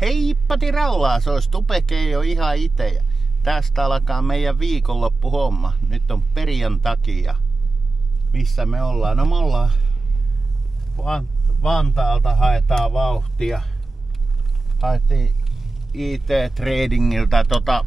Heippati raulaa, se olisi tupeke jo ihan itse. Tästä alkaa meidän viikonloppuhomma. Nyt on perjantakia. Missä me ollaan? No me ollaan Van- Vantaalta haetaan vauhtia. Haettiin IT Tradingilta tota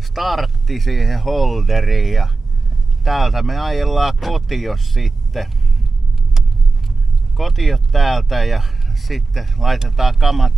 startti siihen holderiin ja täältä me ajellaan kotios sitten. Kotiot täältä ja sitten laitetaan kamat,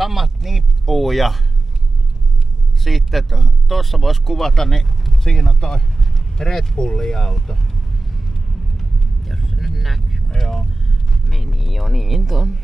kamat nippuun ja sitten tuossa voisi kuvata, niin siinä on toi Red Bulli-auto. Jos se nyt näkyy. Joo. Meni jo niin ton.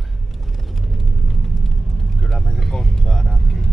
Kyllä me se kohta saadaankin.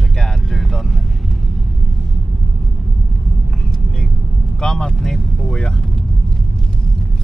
Se kääntyy tonne. Niin kamat nippuu ja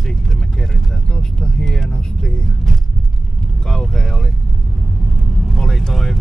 sitten me keritään tosta hienosti. Kauhea oli, oli toi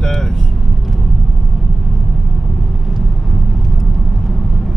töys.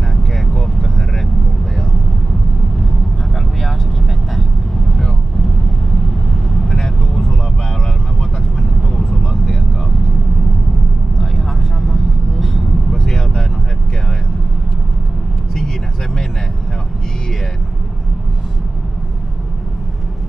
Näkee kohta se Red Bullia. Aika lujaa sekin vetää. Joo. Menee Tuusulan väylällä. Me voitais mennä Tuusulan tien kautta. Tai ihan sama. Kun sieltä en ole hetkeä ajanut. Siinä se menee. Se on hieno.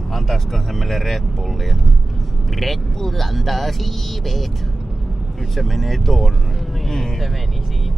Antaisko se meille Red Bullia? Red Bull antaa siivet. Nyt se menee tuonne. Niin, se meni siinä.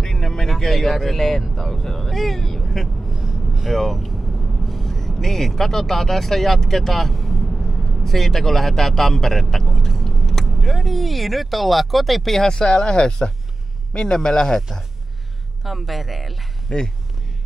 Sinne meni Keijo Lähteekö se Red Bull. lentoon, se on. Joo. Niin, katsotaan tästä jatketaan siitä kun lähdetään Tamperetta kohti. No niin, nyt ollaan kotipihassa ja lähdössä. Minne me lähdetään? Tampereelle. Niin.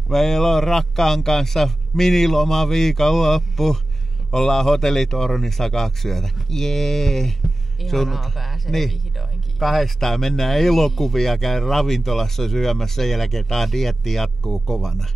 Meillä on rakkaan kanssa miniloma viikonloppu. Ollaan hotellitornissa kaksi yötä. Jee. Ihanaa Sunnuntai- pääsee niin. vihdoinkin. Kahdestaan mennään elokuvia, käy ravintolassa syömässä sen jälkeen tää dietti jatkuu kovana.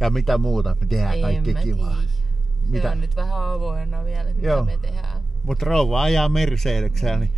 Ja mitä muuta me tehdään kaikki En mä kivaa. tiedä. Se Mitä? on nyt vähän avoinna vielä, että Joo. mitä me tehdään. Mut rouva ajaa Mercedeksellä, niin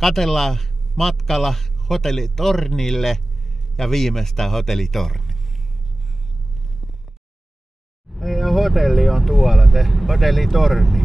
katellaan matkalla hotellitornille ja viimeistään hotellitorni. Meidän hotelli on tuolla, se hotellitorni.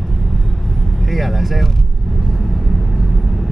Siellä se on.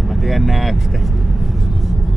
Mä tiedän näetkö te.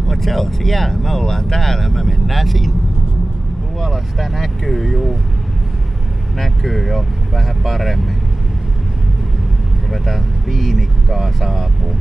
Mut se on siellä, me ollaan täällä, me mennään sinne. Tuolla sitä näkyy juu. Näkyy jo vähän paremmin. Ruvetaan viinikkaa saapuu.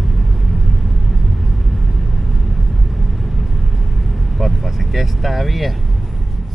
Kotva se kestää vie.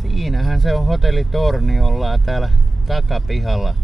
Siinähän se on hotellitorni, ollaan täällä takapihalla.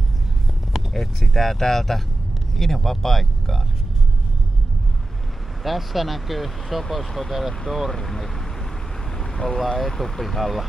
Etsitään täältä inva paikkaa. Tässä näkyy Sokos Hotel torni. Ollaan etupihalla.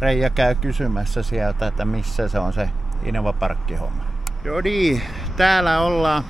Reija käy kysymässä sieltä, että missä se on se Innova Parkkihomma. Joo niin, täällä ollaan.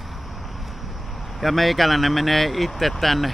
Ja meikäläinen menee itse tänne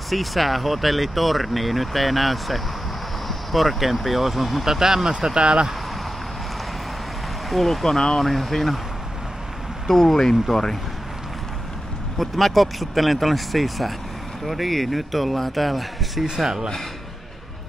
sisään hotellitorniin. Nyt ei näy se korkeampi osuus, mutta tämmöstä täällä ulkona on ja siinä tullintori. Mutta mä kopsuttelen tonne sisään. Niin, nyt ollaan täällä sisällä.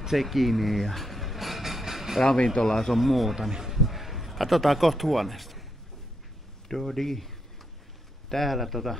Tsekiniin ja ravintolaa on muuta. Niin katsotaan kohta huoneesta. Dodi. Täällä tota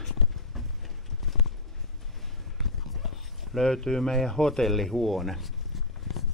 löytyy meidän hotellihuone.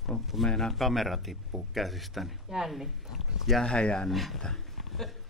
Onko meinaa kamera tippuu käsistä, niin Jännittää. jähä jännittää.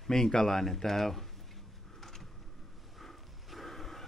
Minkälainen tää on?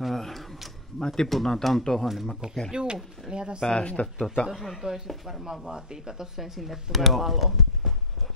Äh, Mä tiputan tän tohon, niin mä kokeilen. Juu, liätä Päästä siihen. tota- Tuossa on toiset varmaan vaatii, kato sen sinne tulee Joo. valo.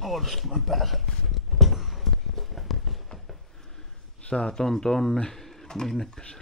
Olis mä pääsen. Saa ton tonne. Minnekä se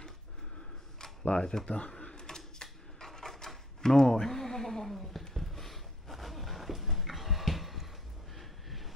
laitetaan? Noin.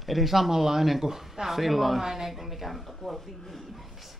Eli samanlainen kuin Tää on silloin. samanlainen kuin mikä kuoltiin viimeksi.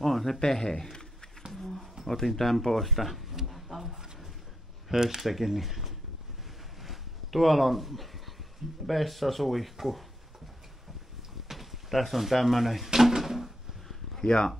On se pehe. Otin tän pois tän hössäkin. Niin. Tuolla on vessasuihku. Tässä on tämmönen. Ja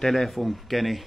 telefunkkeni.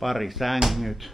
Pari sängyt.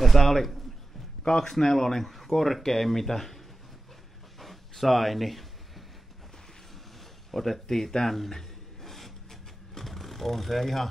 Ja tää oli 24 korkein mitä sai, niin otettiin tänne. On se ihan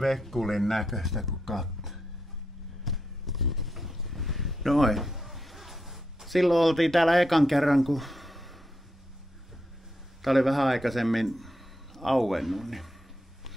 vekkulin näköistä kun katsoo. Noin. Silloin oltiin täällä ekan kerran, kun tää oli vähän aikaisemmin auennut. Niin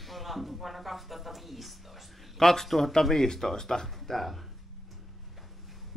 ollaan vuonna 2015. 2015 täällä.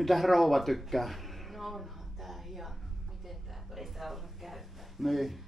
Mitä rouva tykkää? No onhan tää hieno. Miten tää, kun ei tää osaa käyttää. Niin.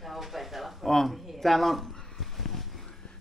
Tää opetella. On. niin hieno. Täällä on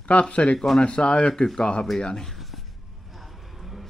kapselikone saa ökykahvia, niin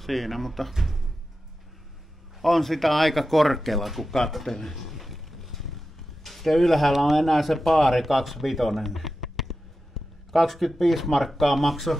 siinä, mutta on sitä aika korkealla, kun katselen. Sitten ylhäällä on enää se paari 25. 25 markkaa maksoi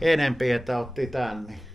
enempi, että otti tänne.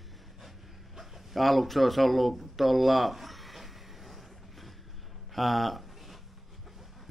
Aluksi olisi ollut tuolla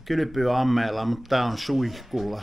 kylpyammeella, mutta tää on suihkulla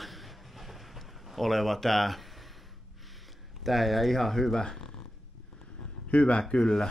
oleva tää. Tää ja ihan hyvä. Hyvä kyllä.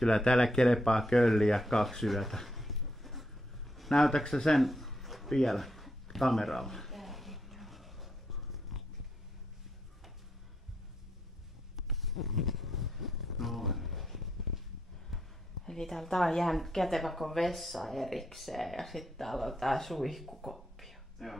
Kyllä täällä kelepaa kölliä kaksi yötä. Näytätkö sä sen vielä kameralla? Noin. Eli täältä on jäänyt käteväkon vessa erikseen ja sitten täällä on tää suihkukoppi Joo.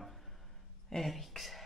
erikseen.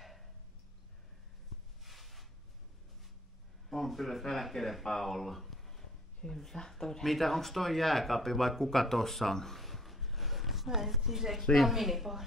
On kyllä täällä kelepaa olla. Kyllä, todella. Mitä, onks toi jääkaappi vai kuka tossa on? Ei, siis eikö Siin- tää on minipaari?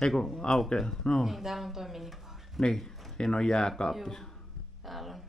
Ei kun aukeaa. No, Niin, täällä on toi minipaari. niin. Siinä on jääkaappi. Joo. Täällä on.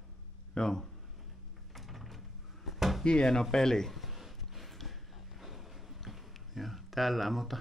Joo. Hieno peli. Tällä, mutta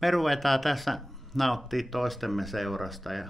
me ruvetaan tässä nauttii toistemme seurasta ja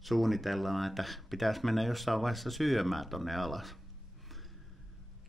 suunnitellaan, että pitäisi mennä jossain vaiheessa syömään tonne alas.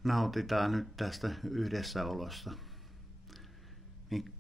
Nautitaan nyt tästä yhdessäolosta. Niin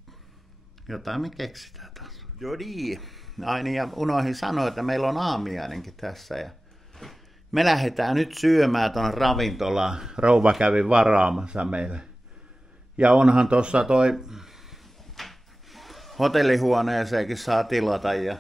jotain me keksitään taas. Joo niin. Ai niin, ja unohdin sanoa, että meillä on aamiainenkin tässä ja me lähdetään nyt syömään tuonne ravintolaan. Rouva kävi varaamassa meille. Ja onhan tuossa toi hotellihuoneeseenkin saa tilata. Ja...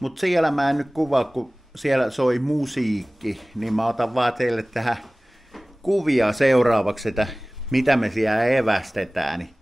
Mutta siellä mä en nyt kuvaa, kun siellä soi musiikki, niin mä otan vaan teille tähän kuvia seuraavaksi, että mitä me siellä evästetään. Niin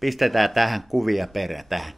pistetään tähän kuvia perätään.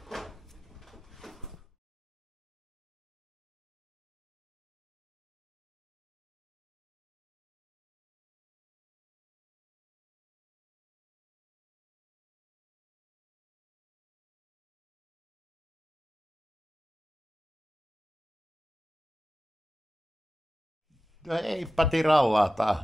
No ei pati rallata.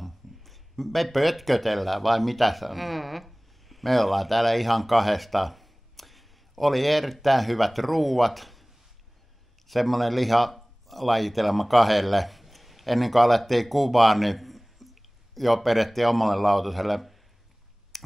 Me pötkötellään vai mitä se on? Mm. Me ollaan täällä ihan kahdesta. Oli erittäin hyvät ruuat. Semmoinen lihalajitelma kahdelle. Ennen kuin alettiin kuvaa, niin jo perettiin omalle lautaselle.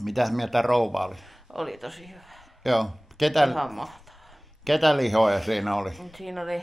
Mitä mieltä rouva oli? Oli tosi hyvä. Joo. Ketä, Ihan mahtavaa. ketä lihoja siinä oli? Siinä oli,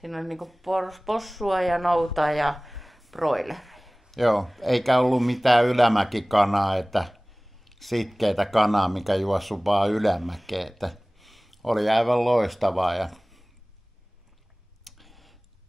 siinä oli niinku possua ja nouta ja broileri. Joo, eikä ollut mitään ylämäkikanaa, että sitkeitä kanaa, mikä juossu vaan ylämäkeen. Että oli aivan loistavaa. Ja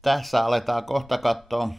tässä aletaan kohta katsoa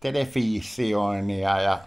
televisioinnia ja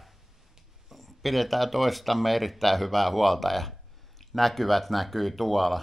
pidetään toistamme erittäin hyvää huolta ja näkyvät näkyy tuolla,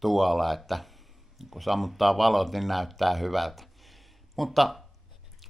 tuolla että kun sammuttaa valot, niin näyttää hyvältä. Mutta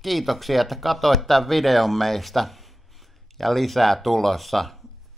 kiitoksia, että katsoit tämän videon meistä ja lisää tulossa.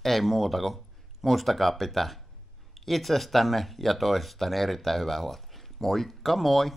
Ei muuta kuin muistakaa pitää itsestänne ja toisistanne erittäin hyvää huolta. Moikka moi!